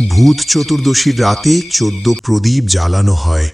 ভূত চতুর্দশীর রাতে চোদ্দ প্রদীপ জ্বালানো হয়,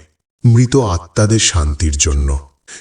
মৃত আত্মাদের শান্তির জন্য।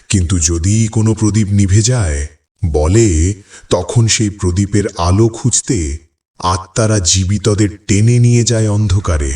কিন্তু যদি কোনো প্রদীপ নিভে যায়, বলে, তখন সেই প্রদীপের আলো খুঁজতে আত্মারা জীবিতদের টেনে নিয়ে যায় অন্ধকারে।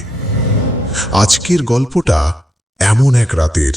আজকের গল্পটা এমন এক রাতের,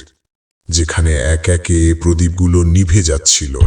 যেখানে এক একে প্রদীপগুলো নিভে যাচ্ছিল।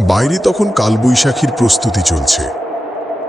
বাইরে তখন কালবৈশাখীর প্রস্তুতি চলছে।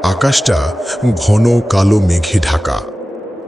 আকাশটা ঘন কালো মেঘে ঢাকা।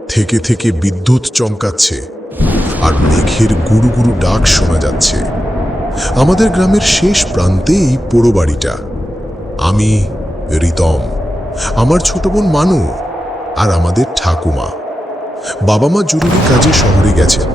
থেকে থেকে বিদ্যুৎ চমকাচ্ছে আর মেঘের গুরু গুরু ডাক শোনা যাচ্ছে। আমাদের গ্রামের শেষ প্রান্তে এই পোড়ো বাড়িটা। আমি, রিতম, আমার ছোট বোন মানু আর আমাদের ঠাকুমা। বাবা মা জরুরি কাজে শহরে গেছেন,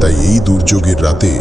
তাই এই দুর্যোগের রাতে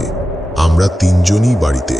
আমরা তিনজনই বাড়িতে।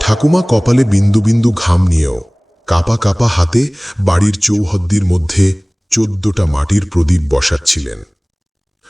ঠাকুমা কপালে বিন্দু বিন্দু ঘাম নিয়েও কাপা কাপা হাতে বাড়ির চৌহদ্দির মধ্যে চোদ্দটা মাটির প্রদীপ বসাচ্ছিলেন।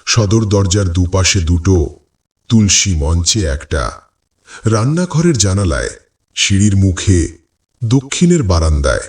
সদর দরজার দুপাশে দুটো তুলসী মঞ্চে একটা। রান্নাঘরের জানালায়, সিঁড়ির মুখে, দক্ষিণের বারান্দায়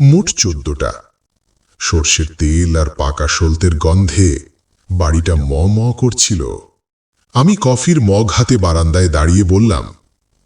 মোট চোদ্দটা। সর্ষের তেল আর পাকা সলতের গন্ধে বাড়িটা ম ম করছিল। আমি কফির মগ হাতে বারান্দায় দাঁড়িয়ে বললাম,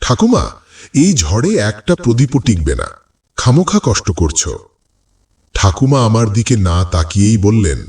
ঠাকুমা, এই ঝড়ে একটা প্রদীপও টিকবে না। খামোখা কষ্ট করছ। ঠাকুমা আমার দিকে না তাকিয়েই বললেন,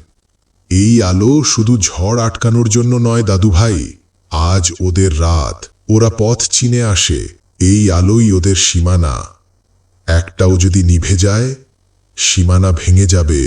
এই আলো শুধু ঝড় আটকানোর জন্য নয় দাদু ভাই, আজ ওদের রাত, ওরা পথ চিনে আসে, এই আলোই ওদের সীমানা। একটাও যদি নিভে যায়, সীমানা ভেঙে যাবে।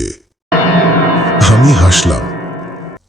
আমি হাসলাম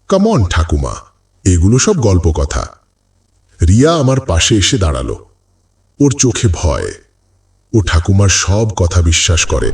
কামন ঠাকুমা, এগুলো সব গল্প কথা রিয়া আমার পাশে এসে দাঁড়াল। ওর চোখে ভয়। ও ঠাকুমার সব কথা বিশ্বাস করে।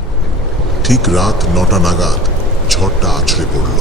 ঠিক রাত নটা নাগাদ ঝড়টা আছড়ে পড়ল।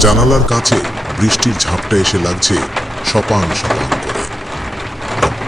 জানালার কাছে বৃষ্টির ঝাপটা এসে লাগছে সপাং সপাং করে।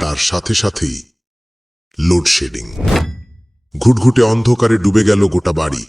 তার সাথে সাথেই লোডশেডিং। ঘুটঘুটে অন্ধকারে ডুবে গেল গোটা বাড়ি।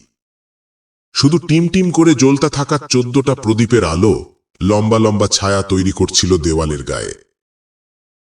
শুধু টিম টিম করে জ্বলতা থাকা চোদ্দটা প্রদীপের আলো লম্বা লম্বা ছায়া তৈরি করছিল দেওয়ালের গায়ে।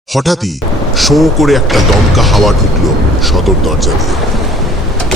হঠাৎই শোঁ করে একটা দমকা হাওয়া ঢুকল সদর দরজা দিয়ে।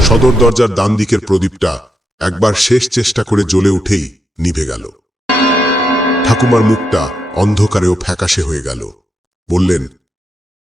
সদর দরজার ডান দিকের প্রদীপটা একবার শেষ চেষ্টা করে জ্বলে উঠেই নিভে গেল। ঠাকুমার মুখটা অন্ধকারেও ফ্যাকাশে হয়ে গেল। বললেন,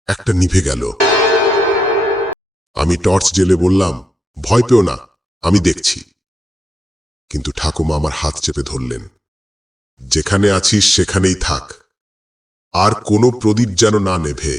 একটা নিভে গেল। আমি টর্চ জেলে বললাম, ভয় পেও না, আমি দেখছি। কিন্তু ঠাকুমা আমার হাত চেপে ধরলেন, যেখানে আছিস সেখানেই থাক। আর কোনো প্রদীপ যেন না নেভে।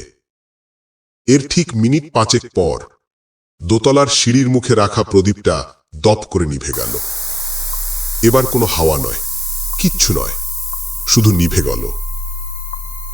এর ঠিক মিনিট পাঁচেক পর দোতলার সিঁড়ির মুখে রাখা প্রদীপটা দপ করে নিভে গেল। এবার কোনো হাওয়া নয়, কিচ্ছু নয়, শুধু নিভে গেল।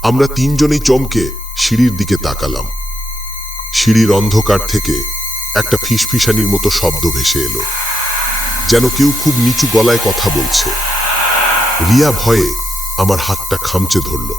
আমরা তিনজনেই চমকে সিঁড়ির দিকে তাকালাম। সিঁড়ির অন্ধকার থেকে একটা ফিসফিসানির মতো শব্দ ভেসে এলো, যেন কেউ খুব নিচু গলায় কথা বলছে। রিয়া ভয়ে আমার হাতটা খামচে ধরল।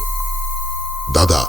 দাদা,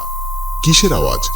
কিসের আওয়াজ?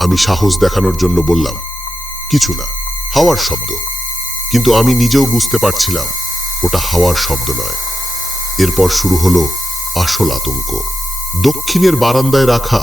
আমি সাহস দেখানোর জন্য বললাম, কিছু না, হাওয়ার শব্দ। কিন্তু আমি নিজেও বুঝতে পারছিলাম, ওটা হাওয়ার শব্দ নয়। এরপর শুরু হলো আসল আতঙ্ক। দক্ষিণের বারান্দায় রাখা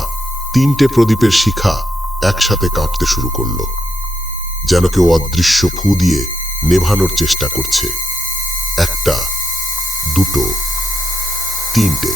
তিনটে প্রদীপের শিখা একসাথে কাঁপতে শুরু করল, যেন কেউ অদৃশ্য ফু দিয়ে নেভানোর চেষ্টা করছে। একটা, দুটো, তিনটে।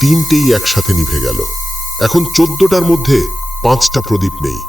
তিনটেই একসাথে নিভে গেল। এখন চোদ্দটার মধ্যে পাঁচটা প্রদীপ নেই।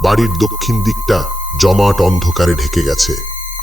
বাড়ির দক্ষিণ দিকটা জমাট অন্ধকারে ঢেকে গেছে।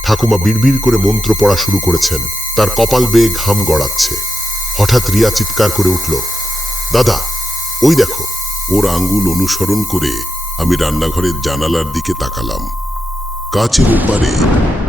ঠাকুমা বিড়বিড় করে মন্ত্র পড়া শুরু করেছেন। তার কপাল বেয়ে ঘাম গড়াচ্ছে। হঠাৎ রিয়া চিৎকার করে উঠল, দাদা, ওই দেখো। ওর আঙ্গুল অনুসরণ করে আমি রান্নাঘরের জানালার দিকে তাকালাম। কাছের ওপারে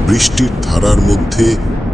বৃষ্টির ধারার মধ্যে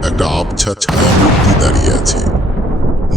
একটা আবছা ছায়া ছায়ামূর্তি দাঁড়িয়ে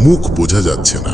মুখ বোঝা যাচ্ছে না।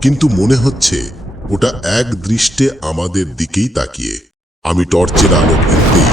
কিন্তু মনে হচ্ছে ওটা এক দৃষ্টে আমাদের দিকেই তাকিয়ে। আমি টর্চের আলো ফেলতেই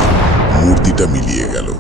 মূর্তিটা মিলিয়ে গেল।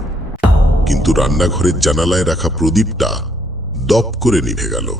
কিন্তু রান্নাঘরের জানালায় রাখা প্রদীপটা দপ করে নিভে গেল।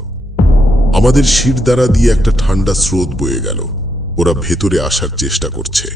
আমাদের শির দ্বারা দিয়ে একটা ঠান্ডা স্রোত বয়ে গেল। ওরা ভেতরে আসার চেষ্টা করছে।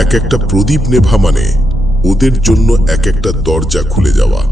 এক একটা প্রদীপ নেভা মানে ওদের জন্য এক একটা দরজা খুলে যাওয়া।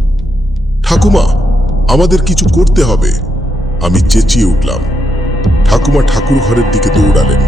ঠাকুমা, আমাদের কিছু করতে হবে। আমি চেঁচিয়ে উঠলাম। ঠাকুমা ঠাকুর ঘরের দিকে দৌড়ালেন।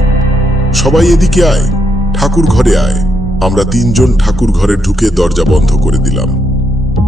সবাই এদিকে আয়, ঠাকুর ঘরে আয়। আমরা তিনজন ঠাকুর ঘরে ঢুকে দরজা বন্ধ করে দিলাম।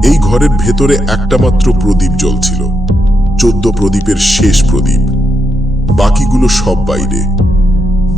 এই ঘরের ভেতরে একটা মাত্র প্রদীপ জ্বলছিল। চোদ্দ প্রদীপের শেষ প্রদীপ। বাকিগুলো সব বাইরে।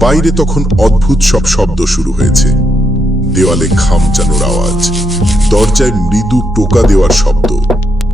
বাইরে তখন অদ্ভুত সব শব্দ শুরু হয়েছে। দেওয়ালে খামচানোর আওয়াজ, দরজায় মৃদু টোকা দেওয়ার শব্দ,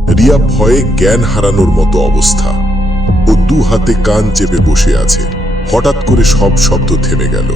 রিয়া ভয়ে জ্ঞান হারানোর মতো অবস্থা। ও দু হাতে কান চেপে বসে আছে। হঠাৎ করে সব শব্দ থেমে গেল।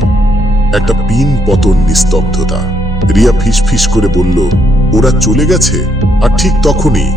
একটা পিন পতন নিস্তব্ধতা। রিয়া ফিসফিস করে বলল, ওরা চলে গেছে? আর ঠিক তখনই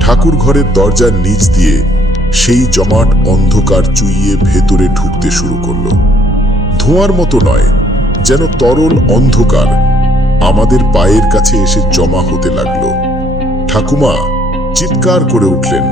ঠাকুর ঘরের দরজার নিচ দিয়ে সেই জমাট অন্ধকার চুইয়ে ভেতরে ঢুকতে শুরু করল। ধোঁয়ার মতো নয়, যেন তরল অন্ধকার আমাদের পায়ের কাছে এসে জমা হতে লাগল। ঠাকুমা চিৎকার করে উঠলেন,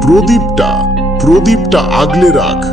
প্রদীপটা প্রদীপটা আগলে রাখ।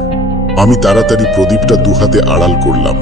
আমি তাড়াতাড়ি প্রদীপটা দুহাতে আড়াল করলাম।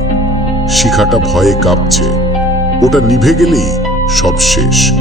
শিখাটা ভয়ে কাঁপছে। ওটা নিভে গেলেই সব শেষ।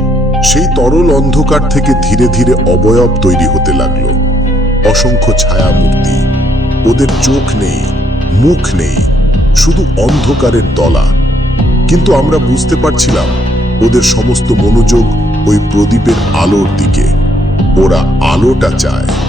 সেই তরল অন্ধকার থেকে ধীরে ধীরে অবয়ব তৈরি হতে লাগল। অসংখ্য ছায়া মূর্তি ওদের চোখ নেই, মুখ নেই, শুধু অন্ধকারের দলা। কিন্তু আমরা বুঝতে পারছিলাম ওদের সমস্ত মনোযোগ ওই প্রদীপের আলোর দিকে। ওরা আলোটা চায়।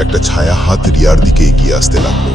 একটা ছায়া হাত রিয়ার দিকে এগিয়ে আসতে লাগল।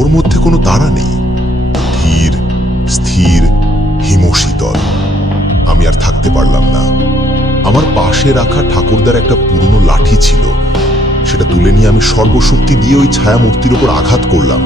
ওর মধ্যে কোনো তাড়া নেই। ধীর, স্থির, হিমশীতল। আমি আর থাকতে পারলাম না। আমার পাশে রাখা ঠাকুরদার একটা পুরনো লাঠি ছিল। সেটা তুলে নিয়ে আমি সর্বশক্তি দিয়ে ওই ছায়া মূর্তির উপর আঘাত করলাম।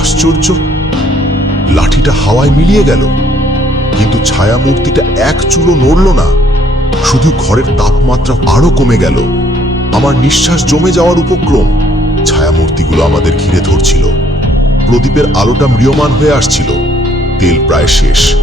আশ্চর্য! লাঠিটা হাওয়ায় মিলিয়ে গেল। কিন্তু ছায়া মূর্তিটা এক চুলো নড়ল না। শুধু ঘরের তাপমাত্রা আরও কমে গেল। আমার নিঃশ্বাস জমে যাওয়ার উপক্রম। ছায়ামূর্তিগুলো আমাদের ঘিরে ধরছিল। প্রদীপের আলোটা ম্রিয়মান হয়ে আসছিল। তেল প্রায় শেষ।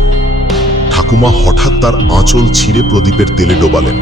ঠাকুমা হঠাৎ তার আঁচল ছিঁড়ে প্রদীপের তেলে ডোবালেন।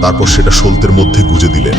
তারপর সেটা সলতের মধ্যে গুজে দিলেন।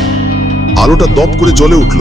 আলোটা দপ করে জ্বলে উঠল।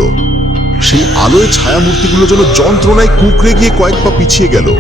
সেই আলোয় ছায়ামূর্তিগুলো যেন যন্ত্রণায় কুঁকড়ে গিয়ে কয়েক পা পিছিয়ে গেল।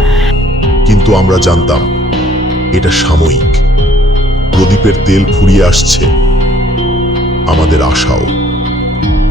কিন্তু আমরা জানতাম, এটা সাময়িক। প্রদীপের তেল ফুরিয়ে আসছে। আমাদের আশাও।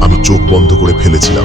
আমি চোখ বন্ধ করে ফেলেছিলাম।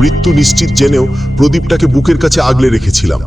মৃত্যু নিশ্চিত জেনেও প্রদীপটাকে বুকের কাছে আগলে রেখেছিলাম।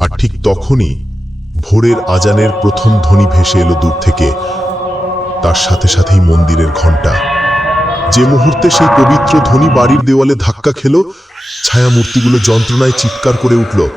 আর ঠিক তখনই ভোরের আজানের প্রথম ধ্বনি ভেসে এলো দূর থেকে। তার সাথে সাথেই মন্দিরের ঘণ্টা। যে মুহূর্তে সেই পবিত্র ধ্বনি বাড়ির দেওয়ালে ধাক্কা খেলো, ছায়ামূর্তিগুলো যন্ত্রণায় চিৎকার করে উঠল।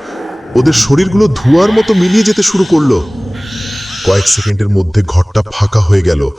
ওদের শরীরগুলো ধোঁয়ার মতো মিলিয়ে যেতে শুরু করল। কয়েক সেকেন্ডের মধ্যে ঘরটা ফাঁকা হয়ে গেল।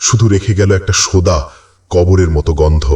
শুধু রেখে গেল একটা সোদা, কবরের মতো গন্ধ।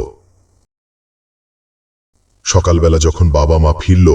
সকালবেলা যখন বাবা মা ফিরল,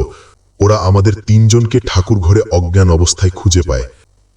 ওরা আমাদের তিনজনকে ঠাকুর ঘরে অজ্ঞান অবস্থায় খুঁজে পায়।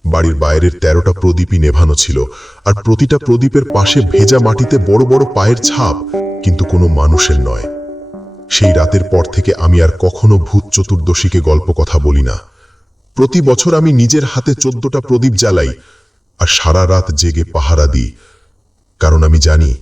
বাড়ির বাইরের তেরোটা প্রদীপই নেভানো ছিল, আর প্রতিটা প্রদীপের পাশে ভেজা মাটিতে বড় বড় পায়ের ছাপ, কিন্তু কোনো মানুষের নয়। সেই রাতের পর থেকে আমি আর কখনো ভূত চতুর্দশীকে গল্প কথা বলি না। প্রতি বছর আমি নিজের হাতে চোদ্দটা প্রদীপ জ্বালাই, আর সারা রাত জেগে পাহারা দিই। কারণ আমি জানি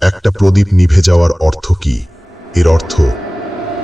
একটা প্রদীপ নিভে যাওয়ার অর্থ কি। এর অর্থ,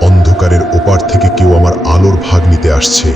অন্ধকারের ওপার থেকে কেউ আমার আলোর ভাগ নিতে আসছে।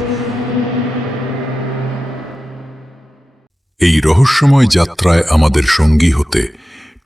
এই রহস্যময় যাত্রায় আমাদের সঙ্গী হতে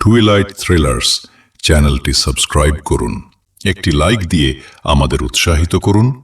টুয়েলাইট থ্রিলার্স চ্যানেলটি সাবস্ক্রাইব করুন, একটি লাইক দিয়ে আমাদের উৎসাহিত করুন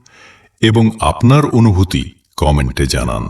এবং আপনার অনুভূতি কমেন্টে জানান।